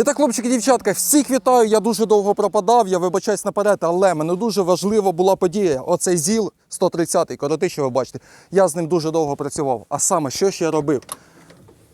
І так, хлопчики, дівчатка, всіх вітаю. Я дуже довго пропадав, я вибачаюсь наперед, але мене дуже важлива була подія. Оцей ЗІЛ 130-й, коротий, що ви бачите. Я з ним дуже довго працював. А саме, що ж я робив?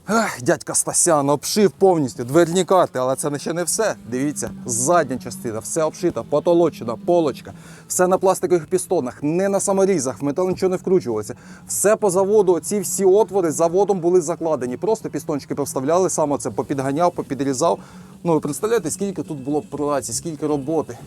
Ех, дядька Стасян обшив повністю дверні карти, але це ще не все. Дивіться, задня частина, все обшита, потолочена, полочка, все на пластикових пістонах, не на саморізах, в метал нічого не вкручувалося. Все по заводу, ці всі отвори заводом були закладені. Просто пістончики повставляли, саме це попідганяв, попідрізав. Ну, ви представляєте, скільки тут було праці, скільки роботи.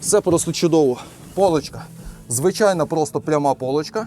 Все просто чудово. Полочка. Звичайна просто пряма полочка.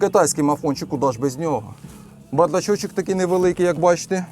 Китайський мафончик, куди ж без нього. Бардачочок такий невеликий, як бачите.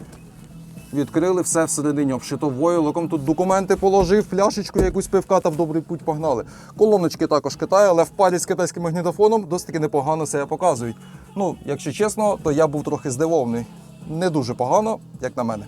Відкрили все всередині, обшито войлоком. Тут документи положив, пляшечку якусь пивка та в добрий путь погнали. Колоночки також Китаю, але в парі з китайським магнітофоном досить таки непогано себе показують. Ну, якщо чесно, то я був трохи здивований. Не дуже погано, як на мене.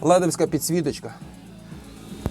Ледовська підсвіточка.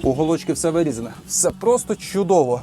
Уголочки все вирізане. Все просто чудово.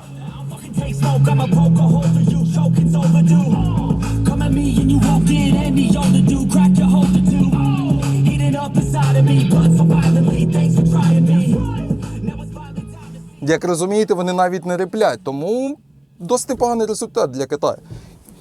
Як розумієте, вони навіть не реплять, тому досить непоганий результат для Китаю.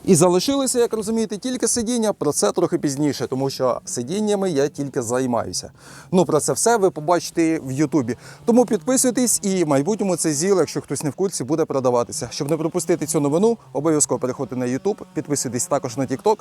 І залишилося, як розумієте, тільки сидіння. Про це трохи пізніше, тому що сидіннями я тільки займаюся. Ну про це все ви побачите в Ютубі. Тому підписуйтесь і в майбутньому цей зіл, якщо хтось не в курсі, буде продаватися. Щоб не пропустити цю новину, обов'язково переходьте на Ютуб, підписуйтесь також на TikTok.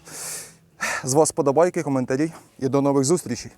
З вас подобайки, коментарі і до нових зустрічей.